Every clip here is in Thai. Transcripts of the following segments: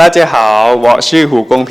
大家好我是胡公平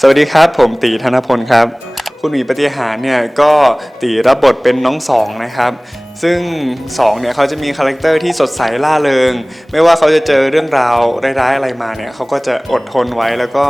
สวัสดีครับ ผมตีธนพลครับ คุณหมีปฏิหารเนี่ยก็ตีรับบทเป็นน้องสองนะครับ ซึ่งสองเนี่ยเขาจะมีคาแรคเตอร์ที่สดใสล่าเริง ไม่ว่าเขาจะเจอเรื่องราวร้ายๆอะไรมาเนี่ยเขาก็จะอดทนไว้แล้วก็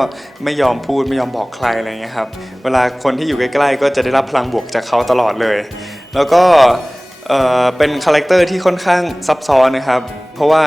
ไม่ยอมพูดไม่ยอมบอกใครอะไรเงี้ยครับ เวลาคนที่อยู่ใกล้ๆก็จะได้รับพลังบวกจากเขาตลอดเลย แล้วก็เอ่อเป็นคาแรคเตอร์ที่ค่อนข้างซับซ้อนนะครับ เพราะว่า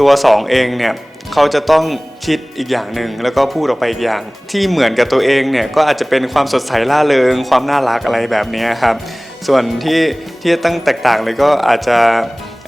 ตัวสองเองเนี่ยเขาจะต้อง คิดอีกอย่างหนึ่งแล้วก็พูดออกไปอีกอย่าง ที่เหมือนกับตัวเองเนี่ยก็อาจจะเป็นความสดใสล่าเริง ความน่ารักอะไรแบบนี้ครับส่วนที่ที่ตั้งแตกต่างเลยก็อาจจะ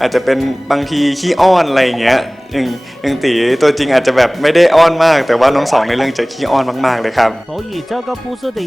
อาจจะเป็นบางทีขี้อ้อนอะไรเงี้ยอย่างอย่างตีตัวจริงอาจจะแบบไม่ได้อ้อนมาก แต่ว่าน้องสองในเรื่องจะขี้อ้อนมากๆเลยครับ所以这个不是你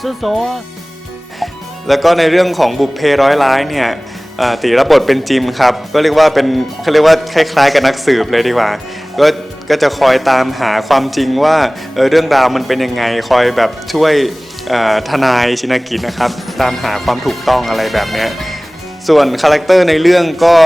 是说แล้วก็ในเรื่องของบุพเพร้อยร้ายเนี่ยตีรับบทเป็นจิมครับ ก็เรียกว่าเป็นเขาเรียกว่าคล้ายๆกับนักสืบเลยดีกว่า ก็ ก็จะคอยตามหาความจริงว่าเออเรื่องราวมันเป็นยังไงคอยแบบช่วยทนายชินากิจนะครับ ตามหาความถูกต้องอะไรแบบเนี้ยส่วนคาแรคเตอร์ในเรื่องก็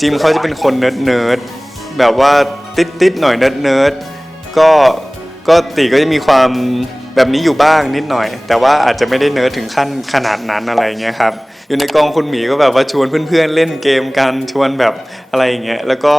จิมเขาจะเป็นคนเนิร์ดเนิร์ดๆแบบว่าติดติดหน่อยเนิร์ดเนิร์ดๆก็ก็ตีก็จะมีความแบบนี้อยู่บ้างนิดหน่อย แต่ว่าอาจจะไม่ได้เนิร์ดถึงขั้นขนาดนั้นอะไรเงี้ยครับอยู่ในกองคุณหมีก็แบบว่าชวนเพื่อนๆเล่นเกมกันชวนแบบอะไรอย่างเงี้ยแล้วก็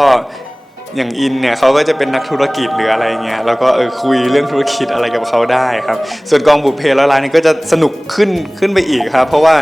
อย่างอินเนี่ยเขาก็จะเป็นนักธุรกิจหรืออะไรเงี้ยแล้วก็เออคุยเรื่องธุรกิจอะไรกับเขาได้ครับ ส่วนกองบุพเพแล้วร้ายนี่ก็จะสนุกขึ้นขึ้นไปอีกครับ เพราะว่า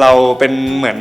เราเป็นเหมือน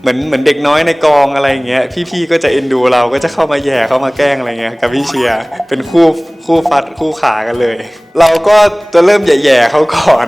เหมือนเหมือนเด็กน้อยในกองอะไรเงี้ยพี่ๆก็จะเอ็นดูเราก็จะเข้ามาแย่เข้ามาแกล้งอะไรเงี้ยกับพี่เชียเป็นคู่คู่ฟัดคู่ขากันเลย เราก็จะเริ่มแย่ๆเขาก่อน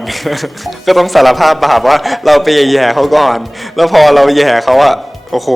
ก็ต้องสารภาพบาปว่าเราไปแย่ๆเขาก่อน แล้วพอเราแย่เขาอะโอ้โห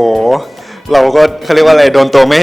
เราก็เขาเรียกว่าอะไรโดนตัวแม่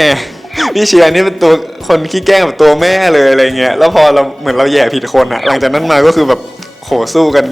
พี่เชียร์นี่เป็นตัวคนขี้แกล้งแบบตัวแม่เลยอะไรเงี้ยแล้วพอเราเหมือนเราแย่ผิดคนอะหลังจากนั้นมาก็คือแบบโหสู้กัน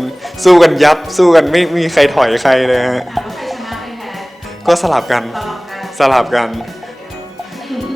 สู้กันยับสู้กันไม่มีใครถอยใครเลยฮะถามว่าใครชนะใครแพ้ก็สลับกันตลอดกันสลับกัน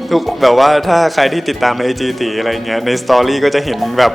ทุกแบบว่าถ้าใครที่ติดตามในไอจีตีอะไรเงี้ยในสตอรี่ก็จะเห็นแบบ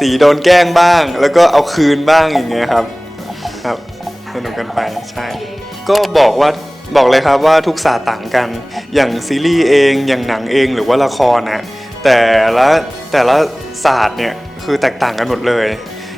ตีโดนแกล้งบ้าง แล้วก็เอาคืนบ้างอย่างเงี้ยครับ ครับสนุกกันไปใช่ ก็บอกว่า บอกเลยครับว่าทุกศาสตร์ต่างกัน อย่างซีรีส์เอง อย่างหนังเองหรือว่าละครนะแต่ละแต่ละศาสตร์เนี่ยคือแตกต่างกันหมดเลย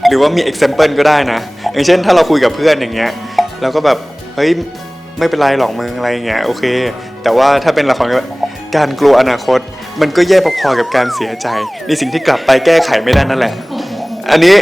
หรือว่ามี example ก็ได้นะ อย่างเช่นถ้าเราคุยกับเพื่อนอย่างเงี้ยเราก็แบบเฮ้ยไม่เป็นไรหรอกมึงอะไรเงี้ยโอเค แต่ว่าถ้าเป็นละครก็การกลัวอนาคต มันก็แย่พอๆกับการเสียใจ ในสิ่งที่กลับไปแก้ไขไม่ได้นั่นแหละ อันนี้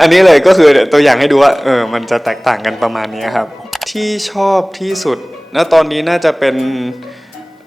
อันนี้เลยก็คือตัวอย่างให้ดูว่าเออมันจะแตกต่างกันประมาณนี้ครับ ที่ชอบที่สุดณตอนนี้น่าจะเป็น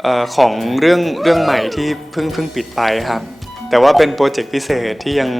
อของเรื่องเรื่องใหม่ที่เพิ่งเพิ่งปิดไปครับ แต่ว่าเป็นโปรเจกต์พิเศษที่ยัง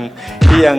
ที่ยัง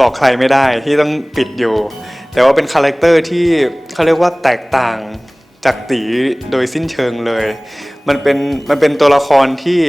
บอกใครไม่ได้ที่ต้องปิดอยู่ แต่ว่าเป็นคาแรคเตอร์ที่เขาเรียกว่าแตกต่างจากตีโดยสิ้นเชิงเลย มันเป็นมันเป็นตัวละครที่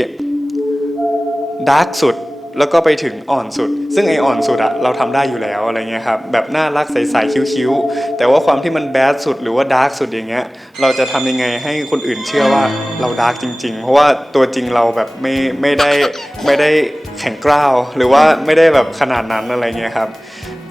ดาร์กสุด แล้วก็ไปถึงอ่อนสุด ซึ่งไออ่อนสุดอะเราทำได้อยู่แล้วอะไรเงี้ยครับแบบน่ารักใสๆคิ้วๆแต่ว่าความที่มันแบดสุดหรือว่าดาร์กสุดอย่างเงี้ยเราจะทำยังไงให้คนอื่นเชื่อว่าเราดาร์กจริง ๆ เพราะว่าตัวจริงเราแบบไม่ไม่ได้ไม่ได้แข็งกร้าวหรือว่าไม่ได้แบบขนาดนั้นอะไรเงี้ยครับ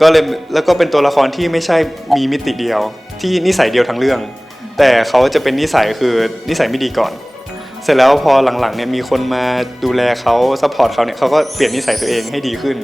ก็เลยแล้วก็เป็นตัวละครที่ไม่ใช่มีมิติเดียว ที่นิสัยเดียวทั้งเรื่อง แต่เขาจะเป็นนิสัยคือนิสัยไม่ดีก่อน เสร็จแล้วพอหลังๆเนี่ยมีคนมาดูแลเขาซัพพอร์ตเขาเนี่ยเขาก็เปลี่ยนนิสัยตัวเองให้ดีขึ้น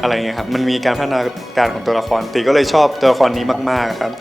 อะไรเงี้ยครับมันมีการพัฒนาการของตัวละครตีก็เลยชอบตัวละครนี้มากๆครับ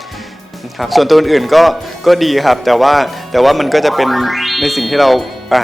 ครับส่วนตัวอื่นก็ก็ดีครับ แต่ว่าแต่ว่ามันก็จะเป็นในสิ่งที่เราอ่า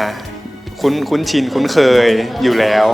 คุ้นคุ้นชินคุ้นเคยอยู่แล้ว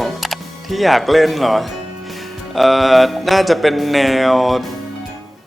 ที่อยากเล่นเหรอเอ่อน่าจะเป็นแนว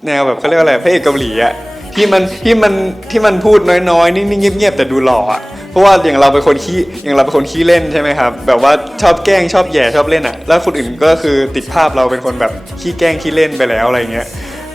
แนวแบบเขาเรียกว่าอะไรพระเอกเกาหลีอะ ที่มันที่มันที่มันพูดน้อยๆนิ่งๆเงียบๆแต่ดูหล่ออะเพราะว่าอย่างเราเป็นคนขี้อย่างเราเป็นคนขี้เล่นใช่ไหมครับแบบว่าชอบแกล้งชอบแย่ชอบเล่นอะ แล้วคนอื่นก็คือติดภาพเราเป็นคนแบบขี้แกล้งขี้เล่นไปแล้วอะไรเงี้ย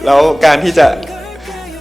แล้วการที่จะ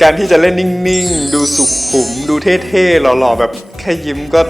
การที่จะเล่นนิ่งๆ ดูสุขุม ดูเท่ๆหล่อๆแบบแค่ยิ้มก็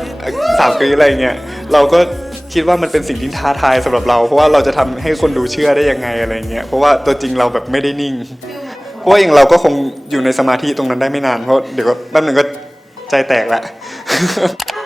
สามกรีดอะไรเงี้ยเราก็คิดว่ามันเป็นสิ่งที่ท้าทายสำหรับเรา เพราะว่าเราจะทำให้คนดูเชื่อได้ยังไงอะไรเงี้ยเพราะว่าตัวจริงเราแบบไม่ได้นิ่ง เพราะว่าอย่างเราก็คงอยู่ในสมาธิตรงนั้นได้ไม่นานเพราะเดี๋ยวก็แป๊บนึงก็ใจแตกละถ้า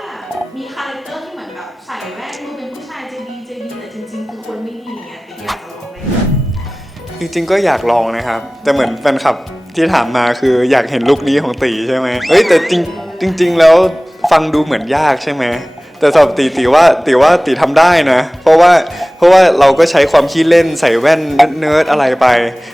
มีคาแรคเตอร์ที่เหมือนแบบใส่แว่นดูเป็นผู้ชายใจดีใจดีแต่จริงๆ คือคนไม่ดีอย่างเงี้ยติ๊กอยากจะลองไหมจริงๆก็อยากลองนะครับ แต่เหมือนแฟนคลับที่ถามมาคืออยากเห็นลุคนี้ของตีใช่ไหมเอ้ยแต่จริงจริง ๆ แล้วฟังดูเหมือนยากใช่ไหม แต่สำหรับตีตีว่าตีว่าตีทำได้นะ เพราะว่าเพราะว่าเราก็ใช้ความขี้เล่นใส่แว่นเนิร์ดอะไรไป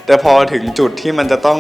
แต่พอถึงจุดที่มันจะต้อง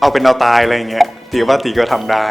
เอาเป็นเอาตายอะไรเงี้ยตีว่าตีก็ทำได้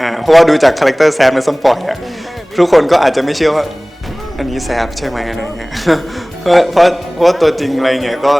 อ่าเพราะว่าดูจากคาแรคเตอร์แซมในส้มปล่อยอะทุกคนก็อาจจะไม่เชื่อว่า อันนี้แซฟใช่ไหมอะไรเงี้ยเพราะเพราะเพราะตัวจริงอะไรเงี้ยก็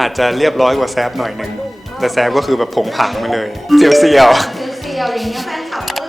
อาจจะเรียบร้อยกว่าแซฟหน่อยหนึ่งแต่แซฟก็คือแบบผงผางไปเลยเซียวเซียวๆเซียวๆอย่างเงี้ยแฟนคลับ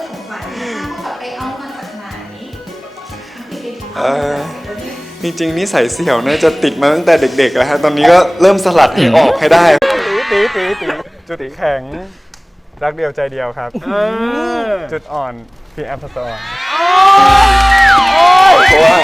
เอ่อจริงๆนิสัยเสี่ยวน่าจะติดมาตั้งแต่เด็กๆแล้วฮะตอนนี้ก็เริ่มสลัดให้ออกให้ได้ ตีตีตีตีจุดตีแข็ง รักเดียวใจเดียวครับ จุดอ่อนพี่แอมทัศออนเพราะว่า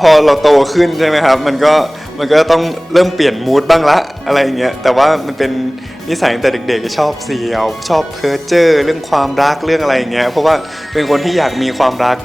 พอเราโตขึ้นใช่ไหมครับ มันก็มันก็ต้องเริ่มเปลี่ยนมูดบ้างละอะไรอย่างเงี้ยแต่ว่ามันเป็นนิสัยตั้งแต่เด็กๆชอบเสียว ชอบเพ้อเจ้อเรื่องความรักเรื่องอะไรอย่างเงี้ยเพราะว่าเป็นคนที่อยากมีความรัก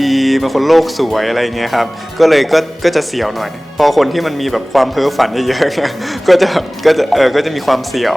ดีๆเป็นคนโลกสวยอะไรเงี้ยครับ ก็เลยก็ก็จะเสียวหน่อย พอคนที่มันมีแบบความเพ้อฝันเยอะๆก็จะก็จะเออก็จะมีความเสียว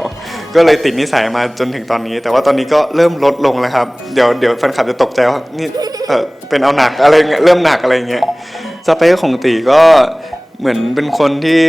ก็เลยติดนิสัยมาจนถึงตอนนี้ แต่ว่าตอนนี้ก็เริ่มลดลงแล้วครับ เดี๋ยวเดี๋ยวแฟนคลับจะตกใจว่านี่เออเป็นเอาหนักอะไรเงี้ยเริ่มหนักอะไรเงี้ยสเปคของตีก็เหมือนเป็นคนที่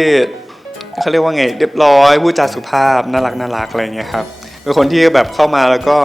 เขาเรียกว่าไงเรียบร้อยพูดจาสุภาพน่ารักน่ารักอะไรเงี้ยครับ เป็นคนที่แบบเข้ามาแล้วก็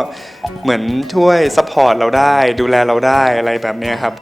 เหมือนช่วยซัพพอร์ตเราได้ ดูแลเราได้อะไรแบบเนี้ยครับ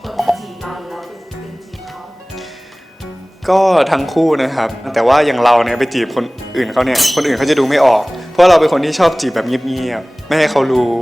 ก็ทั้งคู่นะครับ แต่ว่าอย่างเราเนี่ยไปจีบคนอื่นเขาเนี่ยคนอื่นเขาจะดูไม่ออก เพราะเราเป็นคนที่ชอบจีบแบบเงียบๆไม่ให้เขารู้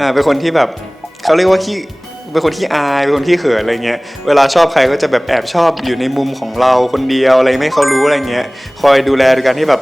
อ่าเป็นคนที่แบบเขาเรียกว่าขี้เป็นคนที่อายเป็นคนที่เขินอะไรเงี้ยเวลาชอบใครก็จะแบบแอบชอบอยู่ในมุมของเราคนเดียวอะไรไม่เขารู้อะไรเงี้ยคอยดูแลโดยการที่แบบ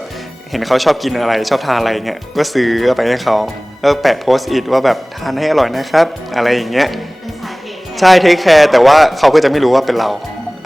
เห็นเขาชอบกินอะไร ชอบทานอะไรเงี้ยก็ซื้อเอาไปให้เขาแล้วแปะโพสต์อิทว่าแบบทานให้อร่อยนะครับ อะไรอย่างเงี้ยเป็นสายเอกใช่เทคแคร์แต่ว่าเขาก็จะไม่รู้ว่าเป็นเรา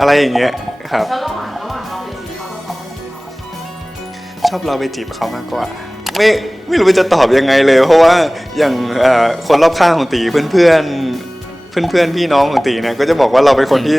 อะไรอย่างเงี้ยครับแล้วระหว่างระหว่างเราไปจีบเขากับเขาไปจีบเราชอบเราไปจีบเขามากกว่าไม่ไม่รู้ว่าจะตอบยังไงเลย เพราะว่าอย่างเอ่อคนรอบข้างของตีเพื่อนเพื่อนเพื่อนเพื่อนๆพี่น้องของตีเนี่ยก็จะบอกว่าเราเป็นคนที่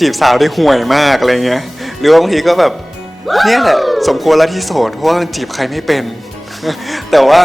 จีบสาวได้ห่วยมากอะไรเงี้ยหรือว่าบางทีก็แบบ เนี่ยแหละสมควรแล้วที่โสดเพราะว่าจีบใครไม่เป็น แต่ว่า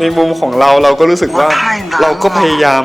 ในมุมของเราเราก็รู้สึกว่า เราก็พยายาม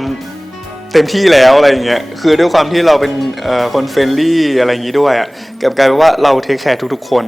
เต็มที่แล้วอะไรอย่างเงี้ยคือด้วยความที่เราเป็นเอ่อคนเฟรนลี่อะไรอย่างงี้ด้วยอะกลับกลายเป็นว่าเราเทคแคร์ทุกๆคน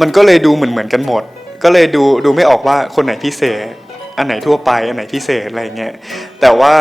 มันก็เลยดูเหมือนเหมือนกันหมด ก็เลยดูดูไม่ออกว่าคนไหนพิเศษ อันไหนทั่วไปอันไหนพิเศษอะไรเงี้ยแต่ว่า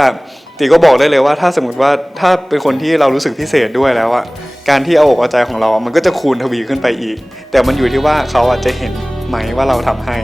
ตีก็บอกได้เลยว่าถ้าสมมติว่าถ้าเป็นคนที่เรารู้สึกพิเศษด้วยแล้วอะการที่เอาอกเอาใจของเรา มันก็จะคูณทวีขึ้นไปอีก แต่มันอยู่ที่ว่าเขาอาจจะเห็นไหมว่าเราทำให้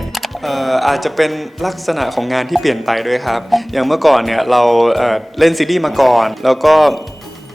อ่อาจจะเป็นลักษณะของงานที่เปลี่ยนไปด้วยครับ อย่างเมื่อก่อนเนี่ยเราเเล่นซีรีส์มาก่อน แล้วก็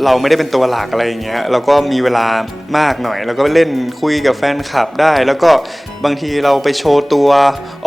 เราไม่ได้เป็นตัวหลักอะไรอย่างเงี้ยเราก็มีเวลามากหน่อย แล้วก็เล่นคุยกับแฟนคลับได้ แล้วก็บางทีเราไปโชว์ตัว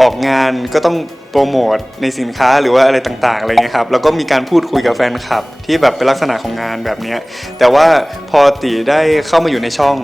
ออกงานก็ต้อง โปรโมทในสินค้าหรือว่าอะไรต่างๆอะไรเงี้ยครับแล้วก็มีการพูดคุยกับแฟนคลับที่แบบเป็นลักษณะของงานแบบเนี้ยแต่ว่าพอตีได้เข้ามาอยู่ในช่อง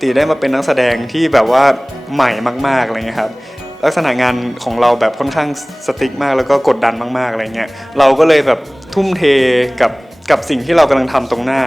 ตีได้มาเป็นนักแสดงที่แบบว่าใหม่มากๆอะไรเงี้ยครับลักษณะงานของเราแบบค่อนข้างสติ๊กมากแล้วก็กดดันมากๆอะไรเงี้ยเราก็เลยแบบทุ่มเทกับกับสิ่งที่เรากำลังทำตรงหน้า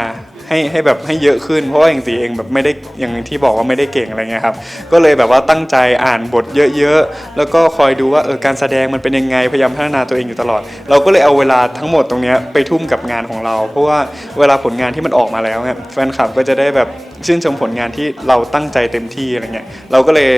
ให้ให้แบบให้เยอะขึ้น เพราะว่าอย่างตีเองแบบไม่ได้อย่างที่บอกว่าไม่ได้เก่งอะไรเงี้ยครับก็เลยแบบว่าตั้งใจอ่านบทเยอะๆ แล้วก็คอยดูว่าเออการแสดงมันเป็นยังไงพยายามพัฒนาตัวเองอยู่ตลอด เราก็เลยเอาเวลาทั้งหมดตรงนี้ไปทุ่มกับงานของเรา เพราะว่าเวลาผลงานที่มันออกมาแล้วเนี่ยแฟนคลับก็จะได้แบบชื่นชมผลงานที่เราตั้งใจเต็มที่อะไรเงี้ยเราก็เลย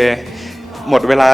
หมดเวลา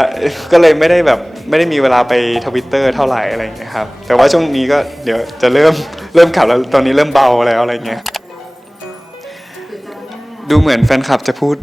ก็เลยไม่ได้แบบไม่ได้มีเวลาไปทวิตเตอร์เท่าไหร่อะไรเงี้ยครับแต่ว่าช่วงนี้ก็เดี๋ยวจะเริ่มเริ่มขับแล้วตอนนี้เริ่มเบาแล้วอะไรเงี้ย ดูเหมือนแฟนคลับจะพูด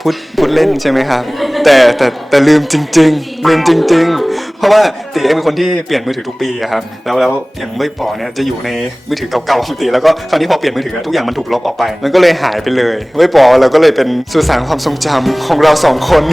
พูดพูดเล่นใช่ไหมครับ แต่แต่แต่ลืมจริง ๆ ลืมจริง ๆ เพราะว่าตีเองเป็นคนที่เปลี่ยนมือถือทุกปีอะครับแล้วแล้วอย่างไม่ปอเนี่ยจะอยู่ในมือถือเก่าๆของตีแล้วก็คราวนี้พอเปลี่ยนมือถือทุกอย่างมันถูกลบออกไป มันก็เลยหายไปเลยไม่ปอเราก็เลยเป็นสุสานความทรงจำของเราสองคน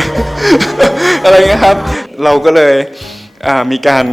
อะไรเงี้ยครับ เราก็เลยมีการ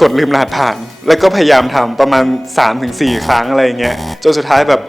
กดลืมรหัสผ่าน แล้วก็พยายามทำประมาณ 3-4 ครั้งอะไรเงี้ยจนสุดท้ายแบบ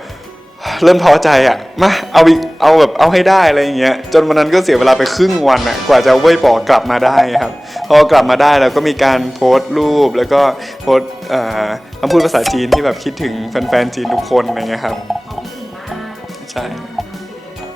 เริ่มท้อใจอะมาเอาอีกเอาแบบเอาให้ได้อะไรอย่างเงี้ยจนวันนั้นก็เสียเวลาไปครึ่งวันอะกว่าจะเว้ยปอกลับมาได้ครับพอกลับมาได้แล้วก็มีการโพสต์รูป แล้วก็โพสต์เอ่อคำพูดภาษาจีนที่แบบคิดถึงแฟนๆจีนทุกคนอะไรเงี้ยครับเขาคิดถึงมากใช่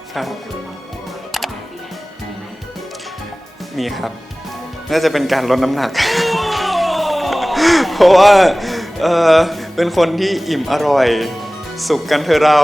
ใช่เขาคือความป่วยเป้าหมายปีเนี้ยมีไหมมีครับ น่าจะเป็นการลดน้ำหนัก เพราะว่าเออเป็นคนที่อิ่มอร่อย สุขกันเธอเรา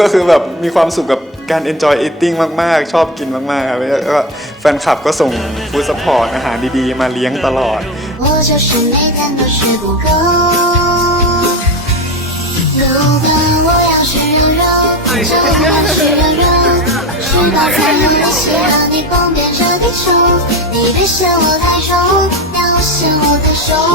ก็คือแบบมีความสุขกับการ enjoy eating มาก ๆ ชอบกินมาก ๆ ครับแล้วก็แฟนคลับก็ส่งฟู้ดสปอร์ตอาหารดีๆ มาเลี้ยงตลอด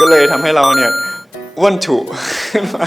ก็เลยทำให้เราเนี่ย อ้วนฉุขึ้นมา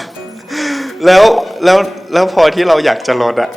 แล้วแล้วแล้วพอที่เราอยากจะลดอะ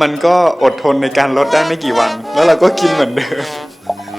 มันก็อดทนในการลดได้ไม่กี่วัน แล้วเราก็กินเหมือนเดิม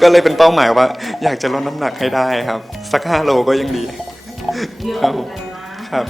ก็เลยเป็นเป้าหมายว่า อยากจะลดน้ำหนักให้ได้ครับ สักห้าโลก็ยังดีเยอะเหมือนกันนะครับ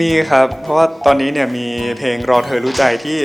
มีครับ เพราะว่าตอนนี้เนี่ยมีเพลงรอเธอรู้ใจที่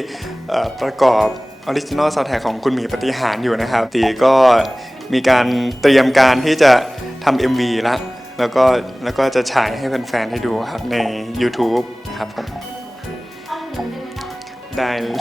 เอ่อประกอบออริจินอลซาวแท็กของคุณหมีปฏิหารอยู่นะครับตีก็มีการเตรียมการที่จะทำ MV ละ แล้วก็แล้วก็จะฉายให้แฟนๆให้ดูครับใน YouTube ครับผมได้เลย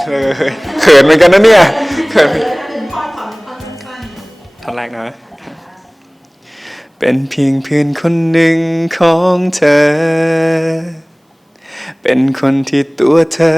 เขินเหมือนกันนะเนี่ยเขินเออถ้าหนึ่งท่อนขอหน่อนสั้นท่อนแรกนะเป็นเพียงเพื่อนคนหนึ่งของเธอ เป็นคนที่ตัวเธอ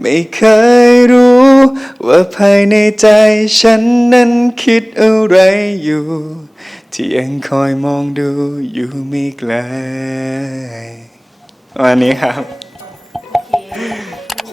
ไม่เคยรู้ ว่าภายในใจฉันนั้นคิดอะไรอยู่ ที่ยังคอยมองดูอยู่ไม่ไกลวันนี้ครับ โห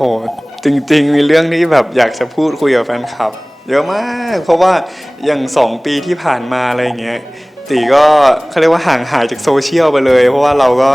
จริง ๆ มีเรื่องที่แบบอยากจะพูดคุยกับแฟนคลับ เยอะมาก เพราะว่าอย่างสองปีที่ผ่านมาอะไรอย่างเงี้ย ตีก็เขาเรียกว่าห่างหายจากโซเชียลไปเลย เพราะว่าเราก็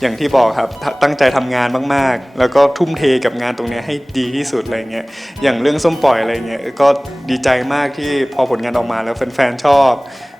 อย่างที่บอกครับตตั้งใจทำงานมากๆ แล้วก็ทุ่มเทกับงานตรงเนี้ยให้ดีที่สุดอะไรเงี้ยอย่างเรื่องส้มปล่อยอะไรเงี้ยก็ดีใจมากที่พอผลงานออกมาแล้วแฟนๆชอบ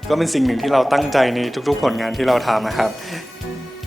ก็เป็นสิ่งหนึ่งที่เราตั้งใจในทุกๆ ผลงานที่เราทำนะครับ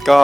ก็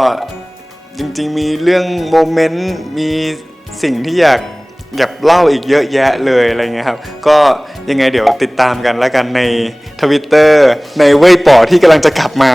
จริงๆมีเรื่องโมเมนต์มีสิ่งที่อยากอยากเล่าอีกเยอะแยะเลยอะไรเงี้ยครับ ก็ยังไงเดี๋ยวติดตามกันแล้วกันในทวิตเตอร์ในเว่ยป๋อที่กำลังจะกลับมา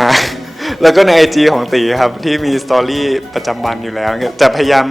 แล้วก็ใน IG ของตีครับที่มีสตอรี่ประจำวันอยู่แล้ว จะพยายาม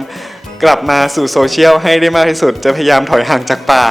กลับมาสู่โซเชียลให้ได้มากที่สุด จะพยายามถอยห่างจากป่า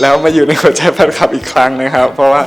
แล้วมาอยู่ในหัวใจแฟนคลับอีกครั้งนะครับ เพราะว่า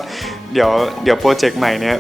เดี๋ยวเดี๋ยวโปรเจกต์ใหม่เนี้ย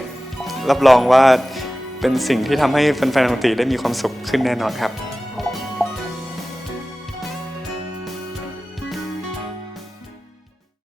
รับรองว่าเป็นสิ่งที่ทำให้แฟนๆของตีได้มีความสุขขึ้นแน่นอนครับ